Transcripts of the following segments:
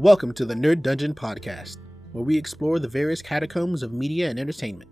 Welcome to the Nerd Dungeon podcast, where we explore the various catacombs of media and entertainment.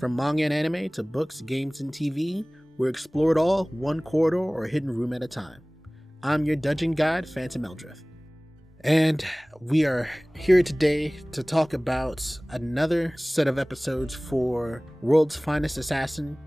From manga and anime to books, games, and TV, we explore it all one corridor or hidden room at a time. I'm your dungeon guide, Phantom Eldrith. And we are here today to talk about another set of episodes for World's Finest Assassin.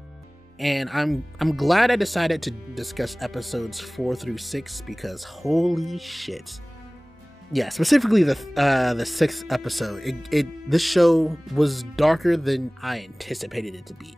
And I'm I'm glad I decided to discuss episodes 4 through 6 because holy shit yeah, specifically the uh, the sixth episode. It, it this show was darker than I anticipated it to be,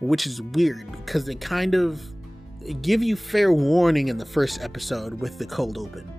which is weird because they kind of give you fair warning in the first episode with the cold open.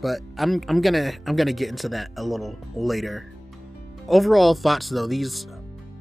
But I'm I'm gonna I'm gonna get into that a little later. Overall thoughts though, these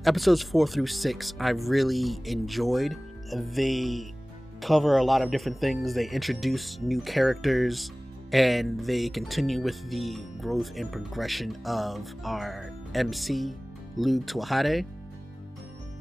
episodes four through six I really enjoyed. They cover a lot of different things. They introduce new characters and they continue with the growth and progression of our MC, Lug Tuatha Dé.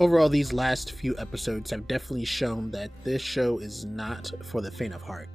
Overall, these last few episodes have definitely shown that this show is not for the faint of heart.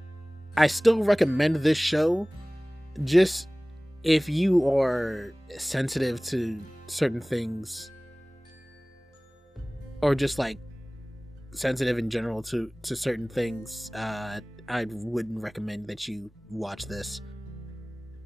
I still recommend this show, just if you are sensitive to certain things, or just like sensitive in general to to certain things. Uh, I wouldn't recommend that you watch this.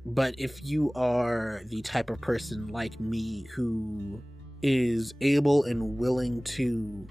But if you are the type of person like me who is able and willing to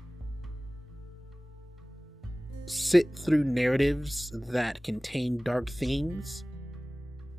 sit through narratives that contain dark themes,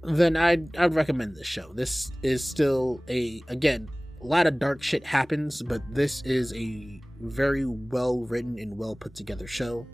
then I'd I'd recommend this show. This is still a again, a lot of dark shit happens, but this is a very well written and well put together show.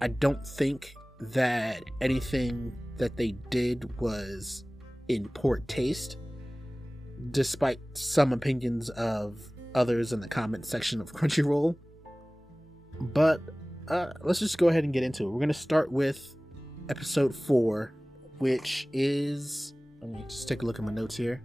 I don't think that anything that they did was in poor taste, despite some opinions of others in the comment section of Crunchyroll. But uh, let's just go ahead and get into it. We're going to start with episode 4, which is. Let me just take a look at my notes here.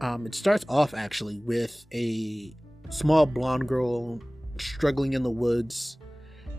Um, it starts off actually with a small blonde girl struggling in the woods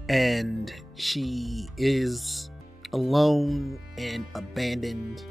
and she is alone and abandoned,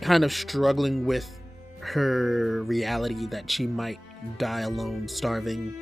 kind of struggling with her reality that she might die alone, starving,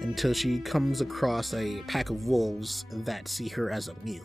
until she comes across a pack of wolves that see her as a meal.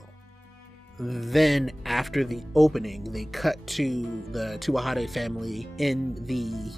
Then, after the opening, they cut to the Tuatha Dé family in the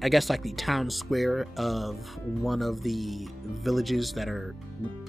I guess like the town square of one of the villages that are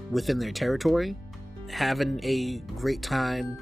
within their territory, having a great time.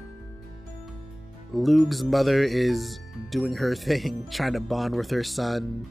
Lug's mother is doing her thing, trying to bond with her son,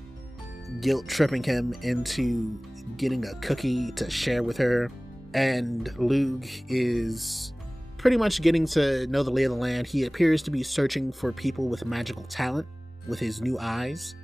guilt tripping him into getting a cookie to share with her. And Lug is pretty much getting to know the lay of the land. He appears to be searching for people with magical talent with his new eyes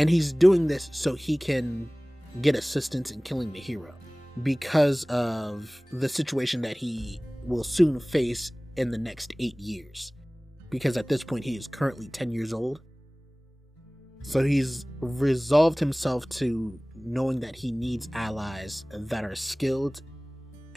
and he's doing this so he can get assistance in killing the hero because of the situation that he will soon face in the next eight years. Because at this point, he is currently 10 years old. So he's resolved himself to knowing that he needs allies that are skilled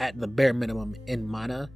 at the bare minimum in mana.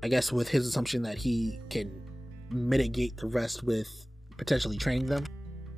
I guess with his assumption that he can mitigate the rest with potentially training them.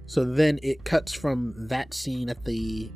So then it cuts from that scene at the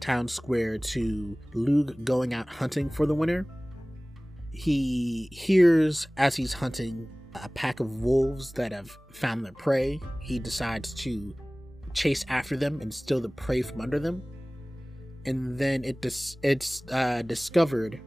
town square to Lug going out hunting for the winter. He hears as he's hunting a pack of wolves that have found their prey. He decides to chase after them and steal the prey from under them. And then it dis- it's uh, discovered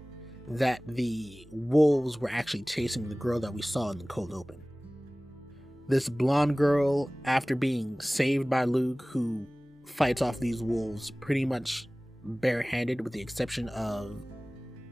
that the wolves were actually chasing the girl that we saw in the cold open this blonde girl, after being saved by Luke, who fights off these wolves pretty much barehanded, with the exception of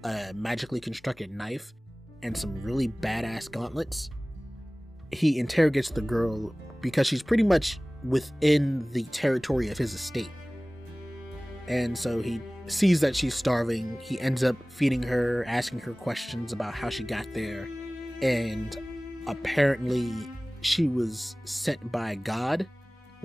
a magically constructed knife and some really badass gauntlets. He interrogates the girl because she's pretty much within the territory of his estate. And so he sees that she's starving. He ends up feeding her, asking her questions about how she got there, and apparently she was sent by God,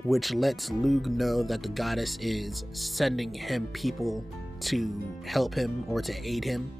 which lets Lug know that the goddess is sending him people to help him or to aid him,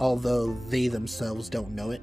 although they themselves don't know it.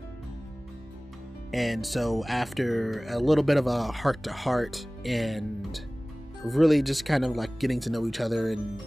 And so, after a little bit of a heart to heart and really just kind of like getting to know each other and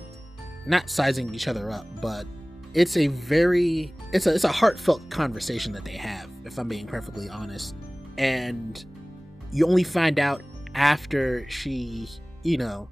not sizing each other up, but it's a very it's a it's a heartfelt conversation that they have, if I'm being perfectly honest. And you only find out after she, you know,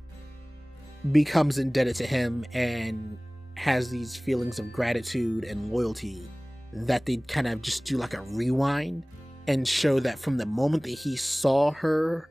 becomes indebted to him and has these feelings of gratitude and loyalty that they kind of just do like a rewind and show that from the moment that he saw her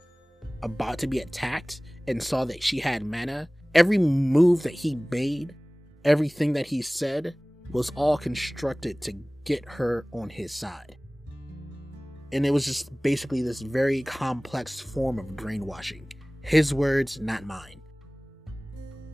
about to be attacked and saw that she had mana, every move that he made, everything that he said was all constructed to get her on his side. And it was just basically this very complex form of brainwashing. His words, not mine.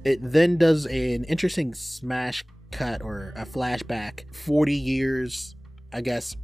It then does an interesting smash cut or a flashback 40 years, I guess,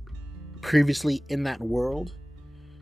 previously in that world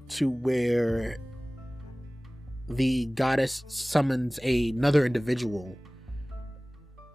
to where the goddess summons another individual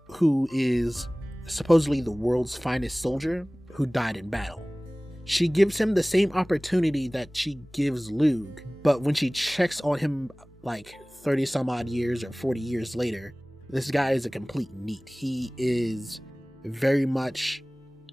who is supposedly the world's finest soldier who died in battle. She gives him the same opportunity that she gives Lug, but when she checks on him like 30 some odd years or 40 years later, this guy is a complete NEET. He is very much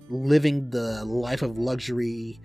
living the life of luxury,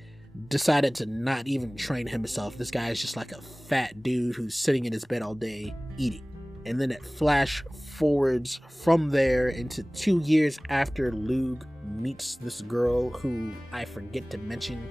decided to not even train himself. This guy is just like a fat dude who's sitting in his bed all day eating. And then it flash forwards from there into two years after Lug meets this girl who I forget to mention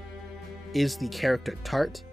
is the character Tart,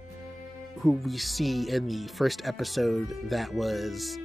who we see in the first episode that was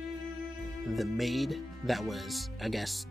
the maid that was, I guess,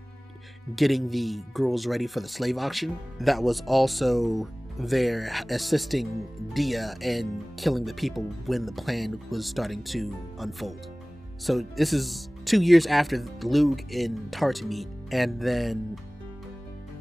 getting the girls ready for the slave auction that was also there assisting Dia and killing the people when the plan was starting to unfold. So this is two years after Lug and Tart meet, and then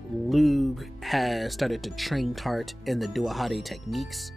Lug has started to train Tart in the Tuatha Dé techniques.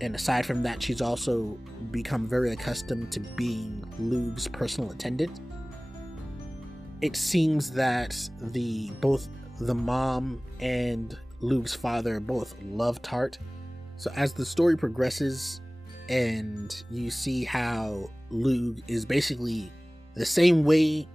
And aside from that, she's also become very accustomed to being Lug's personal attendant it seems that the both the mom and Lug's father both love Tart. So as the story progresses and you see how Lug is basically the same way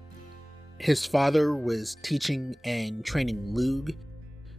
his father was teaching and training Lug,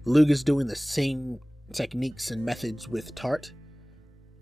Lug is doing the same techniques and methods with Tart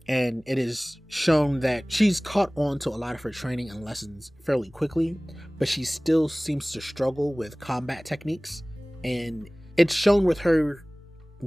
and it is shown that she's caught on to a lot of her training and lessons fairly quickly, but she still seems to struggle with combat techniques. And it's shown with her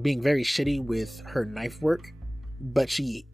being very shitty with her knife work, but she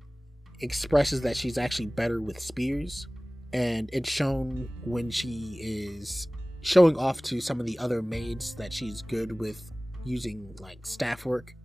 expresses that she's actually better with spears. And it's shown when she is showing off to some of the other maids that she's good with using like staff work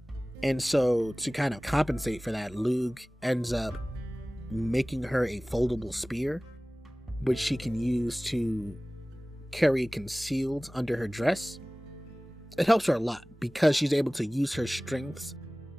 and so, to kind of compensate for that, Lug ends up making her a foldable spear, which she can use to carry concealed under her dress. It helps her a lot because she's able to use her strengths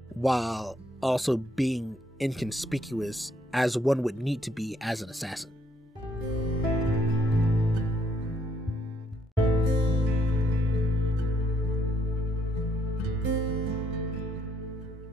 while also being inconspicuous as one would need to be as an assassin.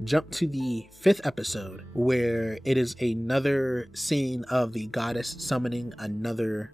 Jump to the fifth episode where it is another scene of the goddess summoning another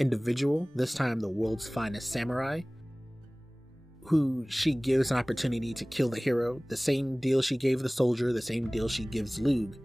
individual, this time the world's finest samurai, who she gives an opportunity to kill the hero, the same deal she gave the soldier, the same deal she gives Lug.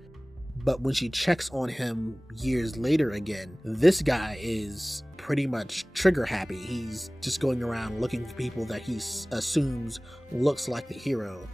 But when she checks on him years later again, this guy is pretty much trigger happy. He's just going around looking for people that he assumes looks like the hero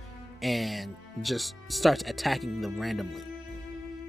and just starts attacking them randomly.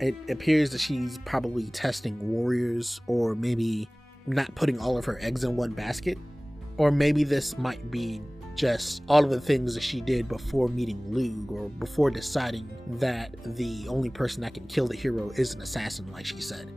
It appears that she's probably testing warriors or maybe not putting all of her eggs in one basket. Or maybe this might be just all of the things that she did before meeting Lug or before deciding that the only person that can kill the hero is an assassin, like she said.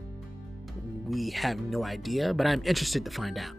We have no idea, but I'm interested to find out.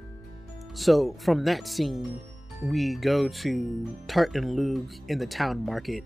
So, from that scene, we go to Tart and Lug in the town market.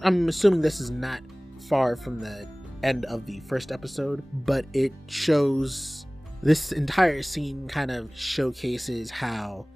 I'm assuming this is not far from the end of the first episode, but it shows this entire scene kind of showcases how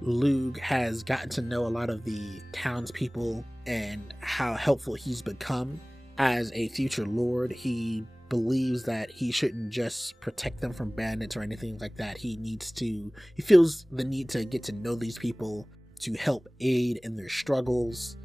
Lug has gotten to know a lot of the townspeople and how helpful he's become as a future lord, he believes that he shouldn't just protect them from bandits or anything like that. He needs to, he feels the need to get to know these people to help aid in their struggles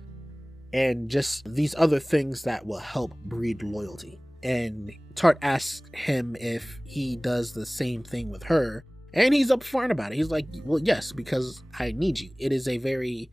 and just these other things that will help breed loyalty. And Tart asks him if he does the same thing with her, and he's upfront about it. He's like, Well, yes, because I need you. It is a very,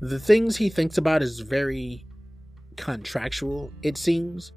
the things he thinks about is very contractual, it seems,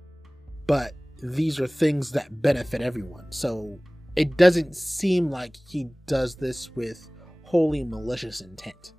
but these are things that benefit everyone. So it doesn't seem like he does this with wholly malicious intent.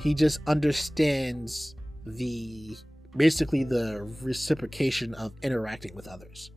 He just understands the basically the reciprocation of interacting with others.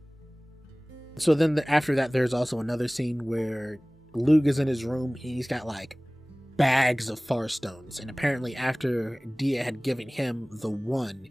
So then the, after that, there's also another scene where Lug is in his room. He's got like bags of far stones, and apparently after Dia had given him the one,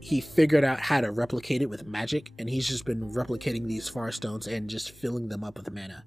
he figured out how to replicate it with magic, and he's just been replicating these far stones and just filling them up with mana.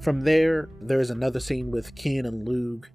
From there, there's another scene with Cian and Lug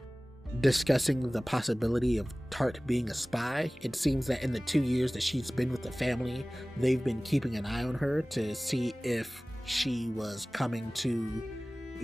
discussing the possibility of Tart being a spy. It seems that in the two years that she's been with the family, they've been keeping an eye on her to see if she was coming to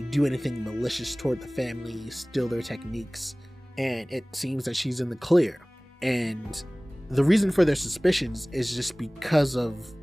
do anything malicious toward the family, steal their techniques, and it seems that she's in the clear. And the reason for their suspicions is just because of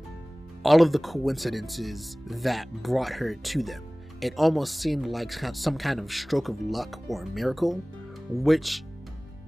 all of the coincidences that brought her to them. It almost seemed like some kind of stroke of luck or a miracle which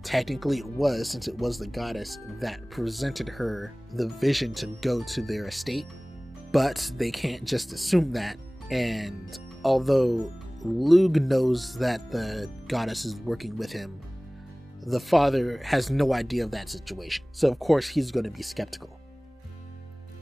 technically it was since it was the goddess that presented her the vision to go to their estate. But they can't just assume that. And although Lug knows that the goddess is working with him, the father has no idea of that situation. So, of course, he's going to be skeptical.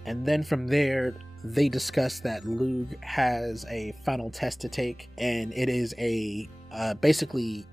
And then from there, they discuss that Lug has a final test to take, and it is a uh, basically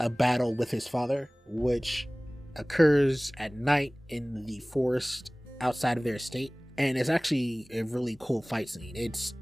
a battle with his father, which occurs at night in the forest outside of their estate. And it's actually a really cool fight scene. It's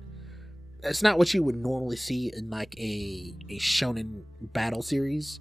it's not what you would normally see in like a a shonen battle series.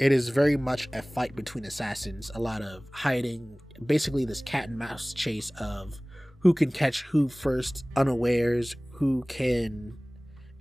It is very much a fight between assassins, a lot of hiding, basically this cat and mouse chase of who can catch who first unawares, who can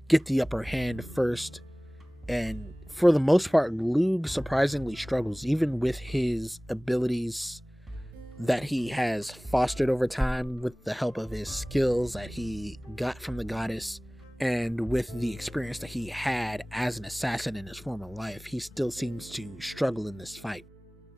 get the upper hand first, and for the most part, Lug surprisingly struggles, even with his abilities that he has fostered over time with the help of his skills that he got from the goddess and with the experience that he had as an assassin in his former life, he still seems to struggle in this fight.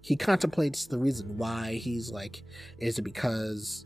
He contemplates the reason why. He's like, is it because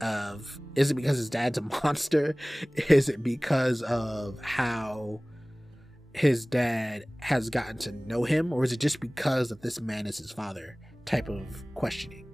of is it because his dad's a monster? Is it because of how his dad has gotten to know him, or is it just because of this man is his father type of questioning?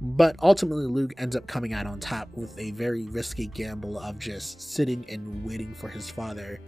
But ultimately, Luke ends up coming out on top with a very risky gamble of just sitting and waiting for his father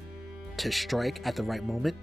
to strike at the right moment.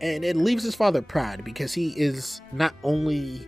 And it leaves his father proud because he is not only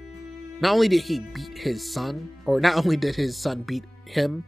not only did he beat his son, or not only did his son beat him,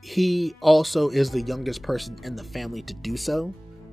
he also is the youngest person in the family to do so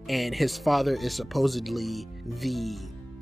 and his father is supposedly the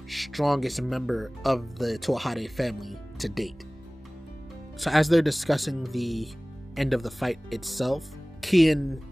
strongest member of the Tuatha Dé family to date. So as they're discussing the end of the fight itself, Cian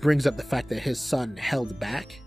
brings up the fact that his son held back,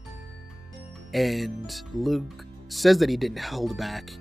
and Luke says that he didn't hold back,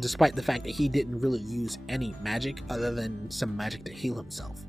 despite the fact that he didn't really use any magic other than some magic to heal himself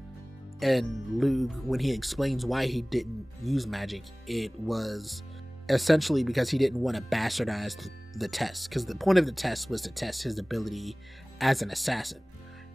and Luke, when he explains why he didn't use magic, it was essentially because he didn't want to bastardize the test. Because the point of the test was to test his ability as an assassin.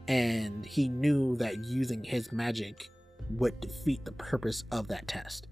And he knew that using his magic would defeat the purpose of that test.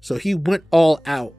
So he went all out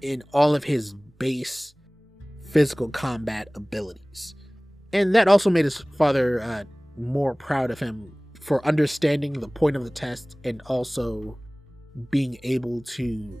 in all of his base physical combat abilities. And that also made his father uh, more proud of him for understanding the point of the test and also being able to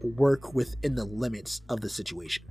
work within the limits of the situation.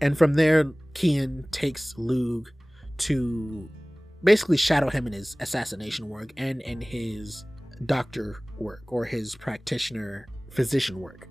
And from there, Cian takes Lug to basically shadow him in his assassination work and in his doctor work or his practitioner physician work.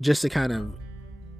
Just to kind of,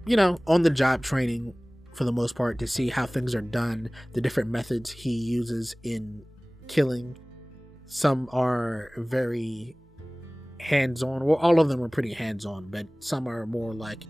you know, on the job training for the most part to see how things are done, the different methods he uses in killing. Some are very hands on. Well, all of them are pretty hands on, but some are more like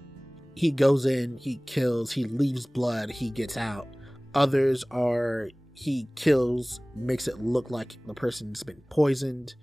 he goes in, he kills, he leaves blood, he gets out. Others are he kills, makes it look like the person's been poisoned,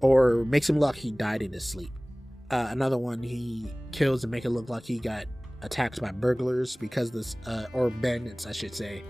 or makes him look like he died in his sleep. Uh, another one, he kills and make it look like he got attacked by burglars because this, uh, or bandits, I should say.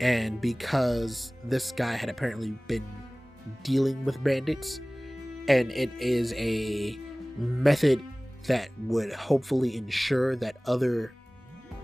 And because this guy had apparently been dealing with bandits, and it is a method that would hopefully ensure that other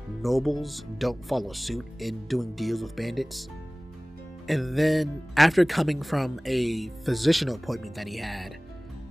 nobles don't follow suit in doing deals with bandits. And then, after coming from a physician appointment that he had,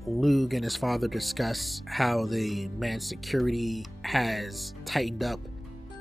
Lug and his father discuss how the man's security has tightened up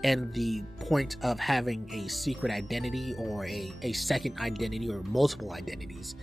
and the point of having a secret identity or a, a second identity or multiple identities.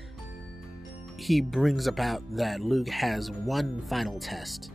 He brings about that Lug has one final test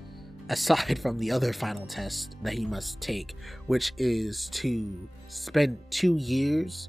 aside from the other final test that he must take, which is to spend two years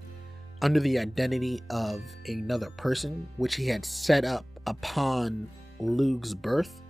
under the identity of another person, which he had set up upon Lug's birth.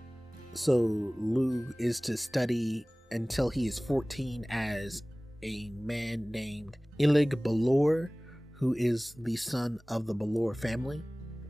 So Lug is to study until he is 14 as a man named Illig Balor, who is the son of the Balor family.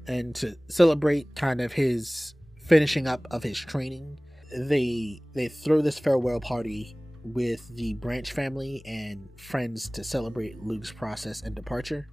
And to celebrate kind of his finishing up of his training, they they throw this farewell party with the Branch family and friends to celebrate Luke's process and departure.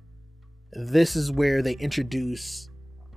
This is where they introduce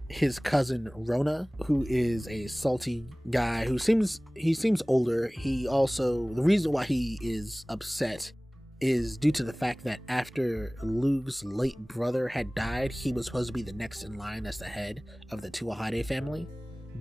his cousin Rona, who is a salty guy who seems he seems older. He also the reason why he is upset is due to the fact that after Luke's late brother had died, he was supposed to be the next in line as the head of the Tuatha family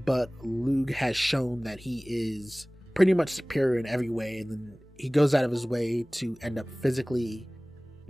but Lug has shown that he is pretty much superior in every way, and then he goes out of his way to end up physically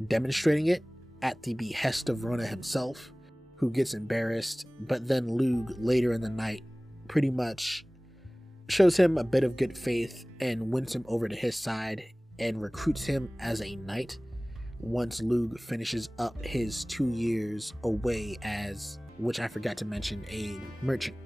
demonstrating it at the behest of Rona himself, who gets embarrassed. But then Lug later in the night pretty much shows him a bit of good faith and wins him over to his side and recruits him as a knight once Lug finishes up his two years away as, which I forgot to mention, a merchant.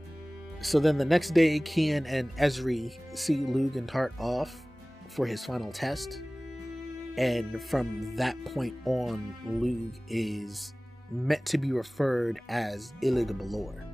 So then the next day, Cian and Esri see Lug and Tart off for his final test. And from that point on, Lug is meant to be referred as Illig Balor.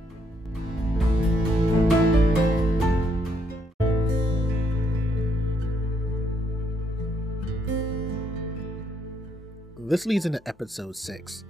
This leads into episode 6.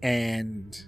And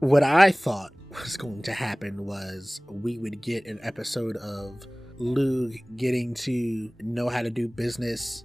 what I thought was going to happen was we would get an episode of Lug getting to know how to do business,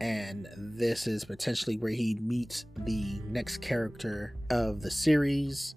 and this is potentially where he meets the next character of the series.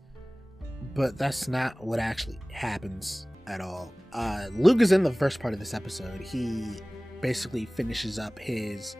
But that's not what actually happens at all. Uh, Lug is in the first part of this episode. He basically finishes up his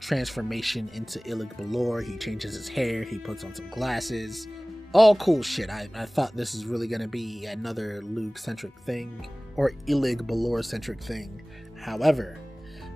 transformation into Illig Balor. He changes his hair, he puts on some glasses, all cool shit. I, I thought this is really gonna be another Lug centric thing or Illig Balor centric thing. However,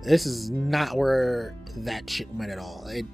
this is not where that shit went at all. It,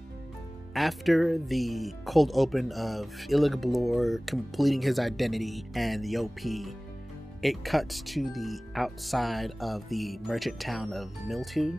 after the cold open of Illig Balor completing his identity and the OP, it cuts to the outside of the merchant town of Milteu,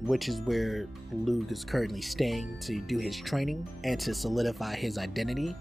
which is where Lug is currently staying to do his training and to solidify his identity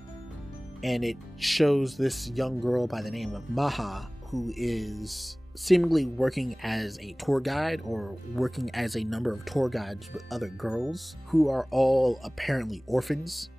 and it shows this young girl by the name of Maha who is seemingly working as a tour guide or working as a number of tour guides with other girls who are all apparently orphans.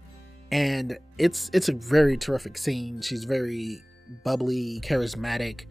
And it's it's a very terrific scene. She's very bubbly charismatic.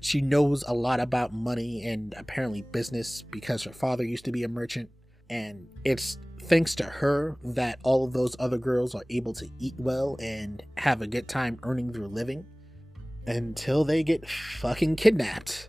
She knows a lot about money and apparently business because her father used to be a merchant. And it's thanks to her that all of those other girls are able to eat well and have a good time earning their living until they get fucking kidnapped.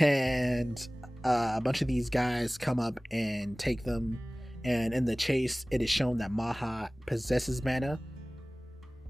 And uh, a bunch of these guys come up and take them. And in the chase, it is shown that Maha possesses mana.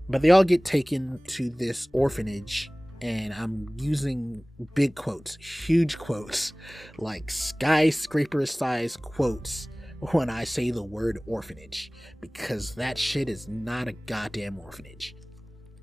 But they all get taken to this orphanage. And I'm using big quotes, huge quotes, like skyscraper size quotes when I say the word orphanage, because that shit is not a goddamn orphanage.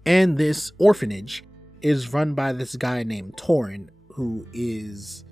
And this orphanage is run by this guy named Torin, who is.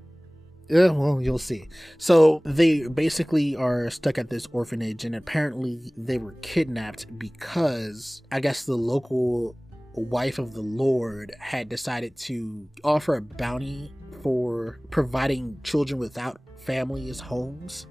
Yeah, well, you'll see. So they basically are stuck at this orphanage, and apparently they were kidnapped because I guess the local wife of the Lord had decided to offer a bounty for providing children without families homes.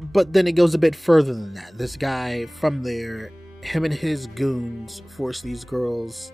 But then it goes a bit further than that. This guy from there, him and his goons force these girls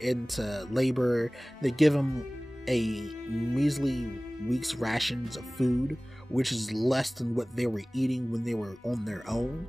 into labor. They give them a measly week's rations of food, which is less than what they were eating when they were on their own,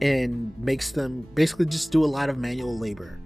and makes them basically just do a lot of manual labor.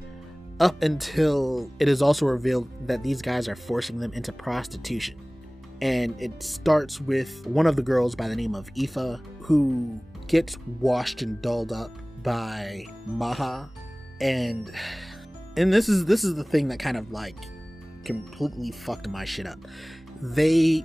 Up until it is also revealed that these guys are forcing them into prostitution. And it starts with one of the girls by the name of Aoife, who gets washed and dolled up by Maha. And and this is this is the thing that kind of like completely fucked my shit up. They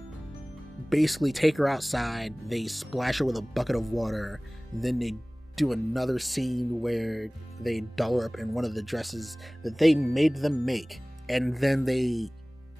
basically take her outside, they splash her with a bucket of water, then they do another scene where they doll her up in one of the dresses that they made them make, and then they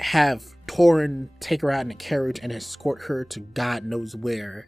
have Torin take her out in a carriage and escort her to God knows where.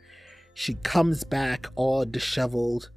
She comes back all disheveled,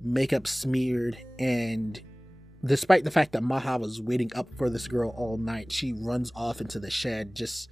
makeup smeared, and despite the fact that Maha was waiting up for this girl all night, she runs off into the shed, just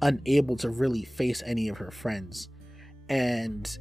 unable to really face any of her friends. And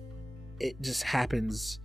it just happens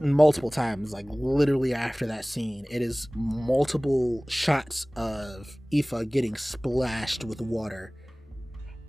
multiple times, like literally after that scene. It is multiple shots of Aoife getting splashed with water.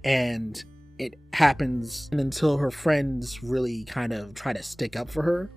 And it happens until her friends really kind of try to stick up for her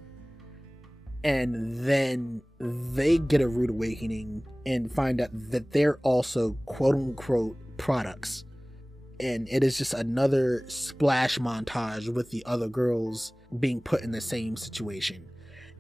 and then they get a rude awakening and find out that they're also quote unquote products. And it is just another splash montage with the other girls being put in the same situation.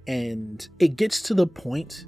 And it gets to the point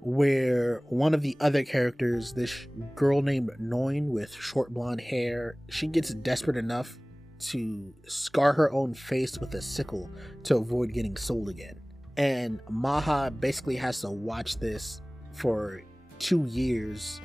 where one of the other characters, this girl named Noin with short blonde hair, she gets desperate enough to scar her own face with a sickle to avoid getting sold again and Maha basically has to watch this for two years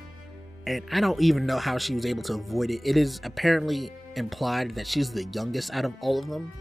and I don't even know how she was able to avoid it. It is apparently implied that she's the youngest out of all of them,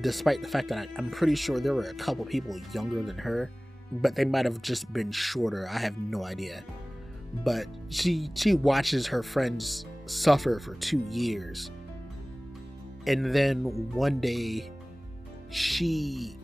despite the fact that I, am pretty sure there were a couple people younger than her, but they might have just been shorter. I have no idea. But she she watches her friends suffer for two years, and then one day she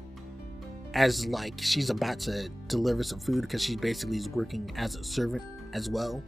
as like she's about to deliver some food because she basically is working as a servant as well.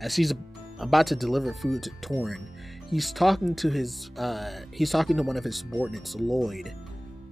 As she's about to deliver food to Torin, he's talking to his uh, he's talking to one of his subordinates, Lloyd,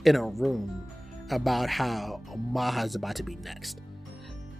in a room about how Maha's about to be next.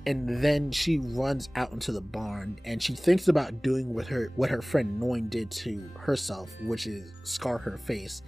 And then she runs out into the barn and she thinks about doing with her what her friend Noin did to herself, which is scar her face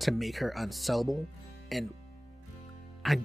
to make her unsellable. And I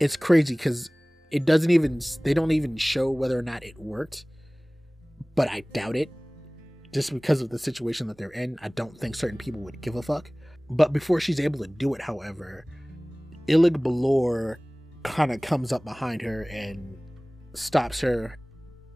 it's crazy because it doesn't even they don't even show whether or not it worked but i doubt it just because of the situation that they're in i don't think certain people would give a fuck but before she's able to do it however Illig Balor kind of comes up behind her and stops her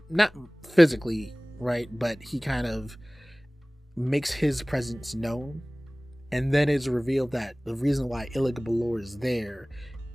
not physically right but he kind of makes his presence known and then it's revealed that the reason why Illig Balor is there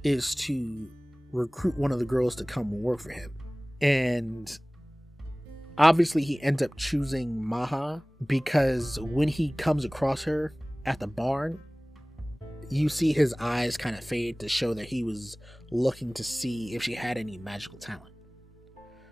is to recruit one of the girls to come work for him. And obviously, he ends up choosing Maha because when he comes across her at the barn, you see his eyes kind of fade to show that he was looking to see if she had any magical talent.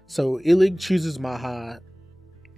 So Illig chooses Maha,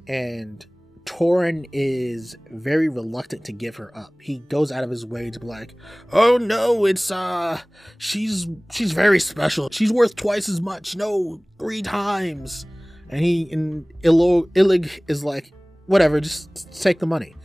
and Torin is very reluctant to give her up. He goes out of his way to be like, "Oh no, it's uh she's she's very special. She's worth twice as much. No, three times." And he and Ilo, Illig is like, "Whatever, just take the money."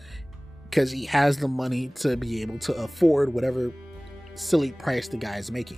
Cuz he has the money to be able to afford whatever silly price the guy is making.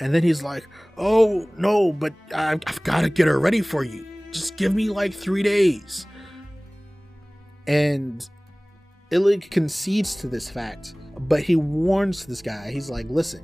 And then he's like, "Oh, no, but I've, I've got to get her ready for you. Just give me like 3 days." And Illig concedes to this fact But he warns this guy. He's like, "Listen,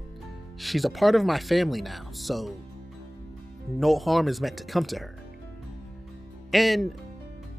she's a part of my family now, so no harm is meant to come to her." And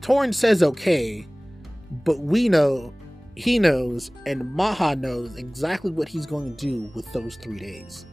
Torin says okay, but we know, he knows, and Maha knows exactly what he's going to do with those three days.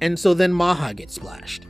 And so then Maha gets splashed.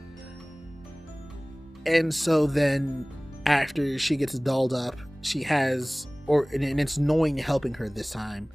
And so then after she gets dolled up, she has or and it's Noin helping her this time.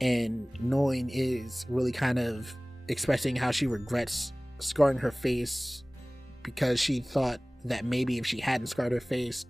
And Noin is really kind of expressing how she regrets scarring her face because she thought that maybe if she hadn't scarred her face,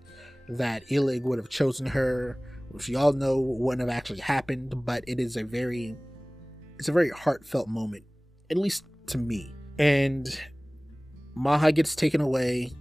that Illig would have chosen her, which y'all know wouldn't have actually happened, but it is a very it's a very heartfelt moment, at least to me. And Maha gets taken away,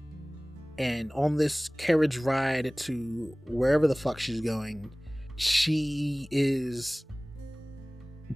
and on this carriage ride to wherever the fuck she's going, she is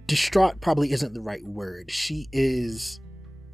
distraught, probably isn't the right word. She is.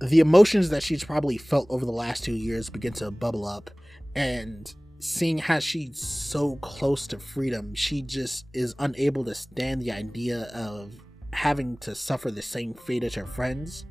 The emotions that she's probably felt over the last two years begin to bubble up, and seeing how she's so close to freedom, she just is unable to stand the idea of having to suffer the same fate as her friends.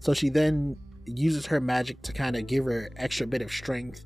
So she then uses her magic to kind of give her extra bit of strength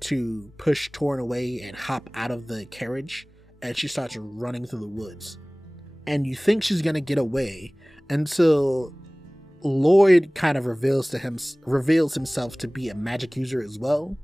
to push Torin away and hop out of the carriage, and she starts running through the woods. And you think she's gonna get away until Lloyd kind of reveals to him reveals himself to be a magic user as well.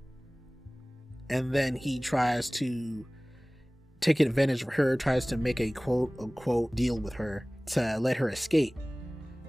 And then he tries to take advantage of her, tries to make a quote unquote deal with her to let her escape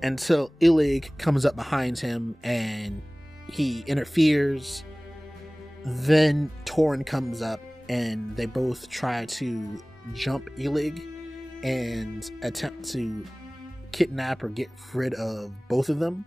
until Illig comes up behind him and he interferes. Then Torin comes up and they both try to jump Illig and attempt to kidnap or get rid of both of them,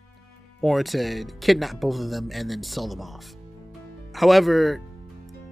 or to kidnap both of them and then sell them off. However,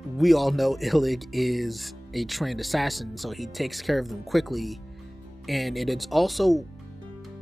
we all know Illig is a trained assassin, so he takes care of them quickly, and it is also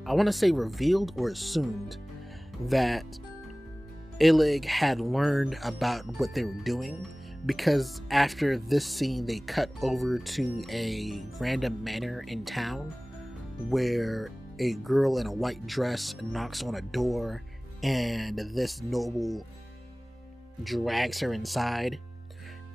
I want to say revealed or assumed that Illig had learned about what they were doing because after this scene they cut over to a random manor in town where a girl in a white dress knocks on a door and this noble drags her inside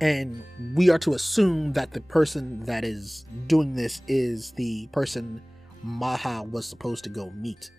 and we are to assume that the person that is doing this is the person Maha was supposed to go meet.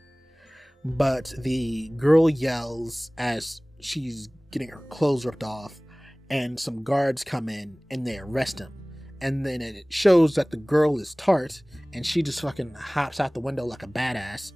But the girl yells as she's getting her clothes ripped off, and some guards come in and they arrest him. And then it shows that the girl is Tart, and she just fucking hops out the window like a badass.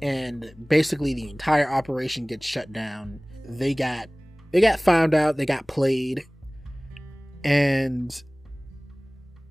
And basically, the entire operation gets shut down. They got they got found out. They got played, and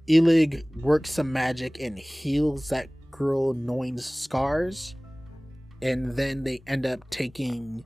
Illig works some magic and heals that girl Noin's scars, and then they end up taking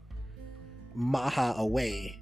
Maha away.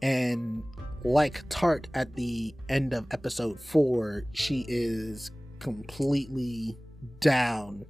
And like Tart at the end of episode 4, she is completely down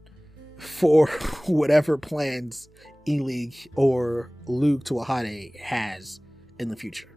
for whatever plans Illig or Luke Tuatha has in the future.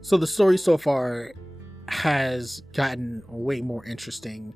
So the story so far has gotten way more interesting.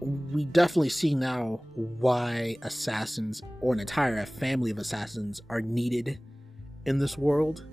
We definitely see now why assassins or an entire family of assassins are needed in this world.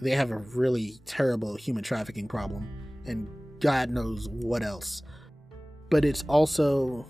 They have a really terrible human trafficking problem, and God knows what else. But it's also,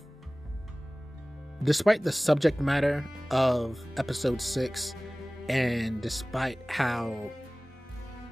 despite the subject matter of episode 6, and despite how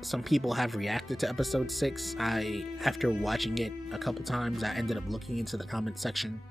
some people have reacted to episode 6 i after watching it a couple times i ended up looking into the comment section.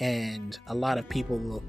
And a lot of people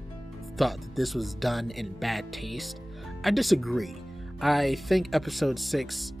thought that this was done in bad taste. I disagree. I think episode 6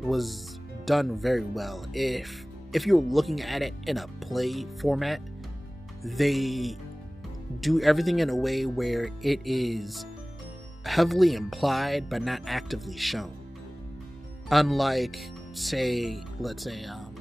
was done very well. If if you're looking at it in a play format they do everything in a way where it is heavily implied but not actively shown unlike say let's say um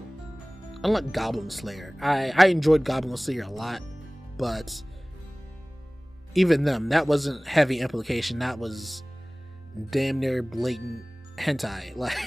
unlike goblin slayer i i enjoyed goblin slayer a lot but even them that wasn't heavy implication that was damn near blatant hentai. Like,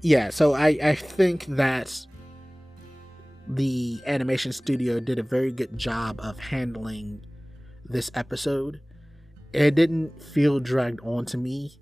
yeah. So I I think that the animation studio did a very good job of handling this episode. It didn't feel dragged on to me.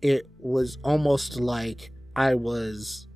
It was almost like I was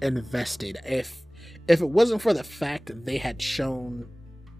invested. If if it wasn't for the fact that they had shown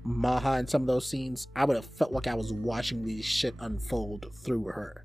Maha in some of those scenes, I would have felt like I was watching these shit unfold through her.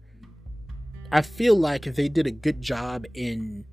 I feel like they did a good job in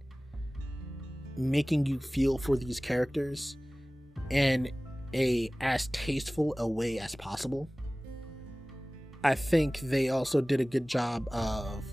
making you feel for these characters in a as tasteful a way as possible. I think they also did a good job of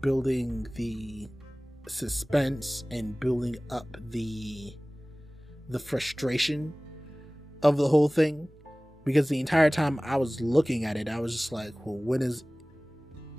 building the suspense and building up the the frustration of the whole thing. Because the entire time I was looking at it I was just like well when is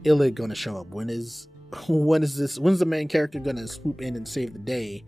Illig gonna show up? When is when is this when's the main character gonna swoop in and save the day?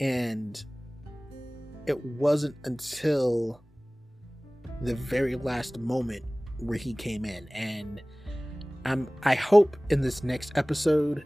And it wasn't until the very last moment where he came in. And I'm I hope in this next episode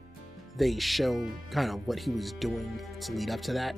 they show kind of what he was doing to lead up to that.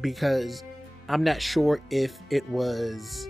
Because I'm not sure if it was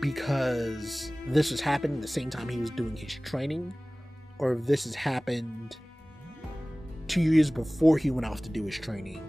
because this was happening the same time he was doing his training or if this has happened two years before he went off to do his training.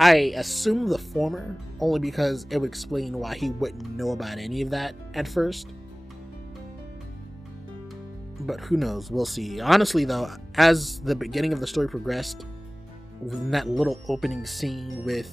I assume the former only because it would explain why he wouldn't know about any of that at first but who knows? We'll see. Honestly, though, as the beginning of the story progressed, in that little opening scene with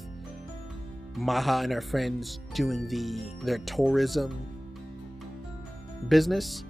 Maha and her friends doing the their tourism business,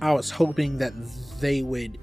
I was hoping that they would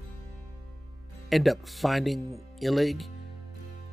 end up finding Illig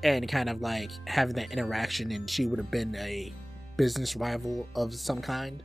and kind of like having that interaction, and she would have been a business rival of some kind.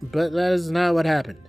But that is not what happened.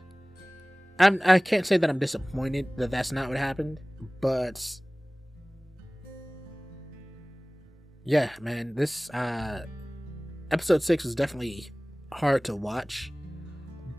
I'm I can't say that I'm disappointed that that's not what happened, but yeah, man, this uh episode 6 was definitely hard to watch,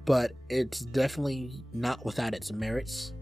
but it's definitely not without its merits.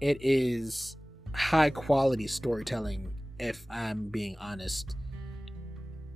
It is high quality storytelling if I'm being honest.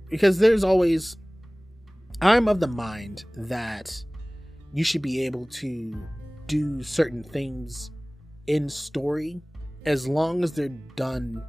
Because there's always I'm of the mind that you should be able to do certain things in story as long as they're done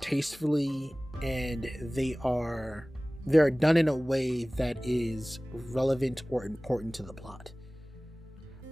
tastefully and they are they are done in a way that is relevant or important to the plot.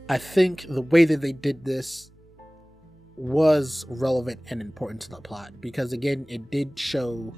I think the way that they did this was relevant and important to the plot because again it did show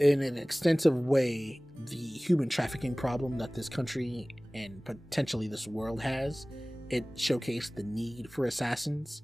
in an extensive way the human trafficking problem that this country and potentially this world has. It showcased the need for assassins.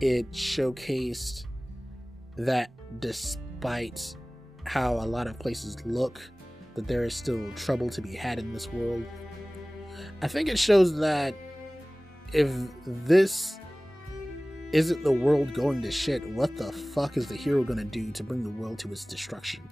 It showcased that despite how a lot of places look, that there is still trouble to be had in this world. I think it shows that if this isn't the world going to shit, what the fuck is the hero gonna do to bring the world to its destruction?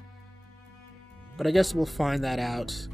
But I guess we'll find that out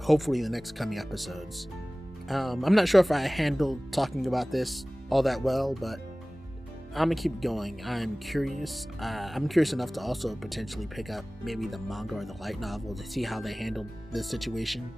hopefully the next coming episodes. Um, I'm not sure if I handled talking about this all that well, but I'm gonna keep going. I'm curious. Uh, I'm curious enough to also potentially pick up maybe the manga or the light novel to see how they handled this situation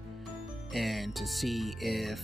and to see if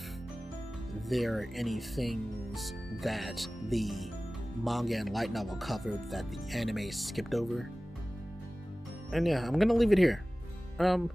there are any things that the manga and light novel covered that the anime skipped over. And yeah, I'm gonna leave it here. Um,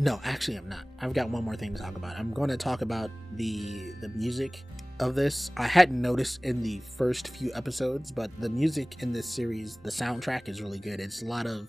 no, actually, I'm not. I've got one more thing to talk about. I'm going to talk about the the music of this. I hadn't noticed in the first few episodes, but the music in this series, the soundtrack is really good. It's a lot of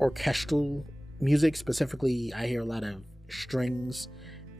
orchestral music. Specifically, I hear a lot of strings,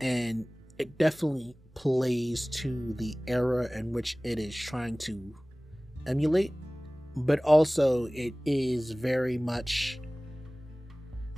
and it definitely plays to the era in which it is trying to emulate. But also, it is very much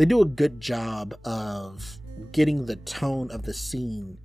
they do a good job of getting the tone of the scene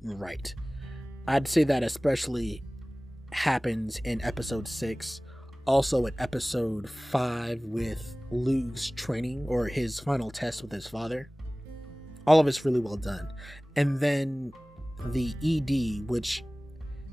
right. I'd say that especially happens in episode 6, also in episode 5 with Lugh's training or his final test with his father. All of it's really well done. And then the ED, which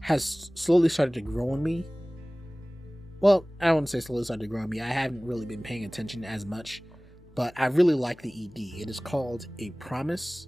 has slowly started to grow on me. Well, I don't say slowly started to grow on me. I haven't really been paying attention as much, but I really like the ED. It is called A Promise.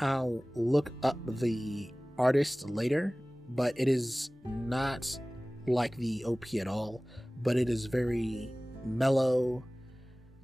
I'll look up the artist later, but it is not like the OP at all, but it is very mellow,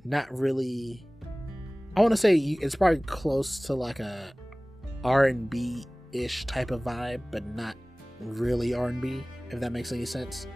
not really I want to say it's probably close to like a R&B ish type of vibe, but not really R&B if that makes any sense.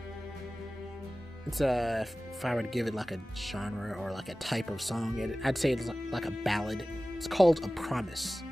It's a if I were to give it like a genre or like a type of song, it, I'd say it's like a ballad. It's called A Promise.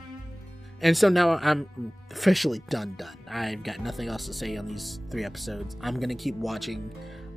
And so now I'm officially done done. I've got nothing else to say on these 3 episodes. I'm going to keep watching.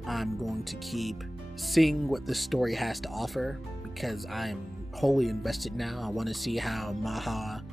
I'm going to keep seeing what this story has to offer because I'm wholly invested now. I want to see how Maha.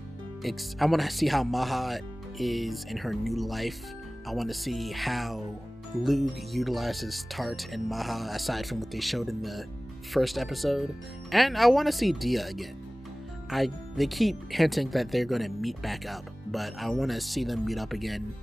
Ex- I want to see how Maha is in her new life. I want to see how Lugh utilizes Tarte and Maha aside from what they showed in the first episode, and I want to see Dia again. I they keep hinting that they're going to meet back up, but I want to see them meet up again,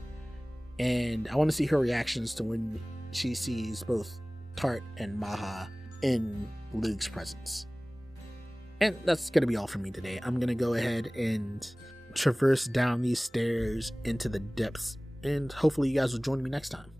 and I want to see her reactions to when she sees both Tarte and Maha in Lugh's presence. And that's going to be all for me today. I'm going to go ahead and traverse down these stairs into the depths, and hopefully, you guys will join me next time.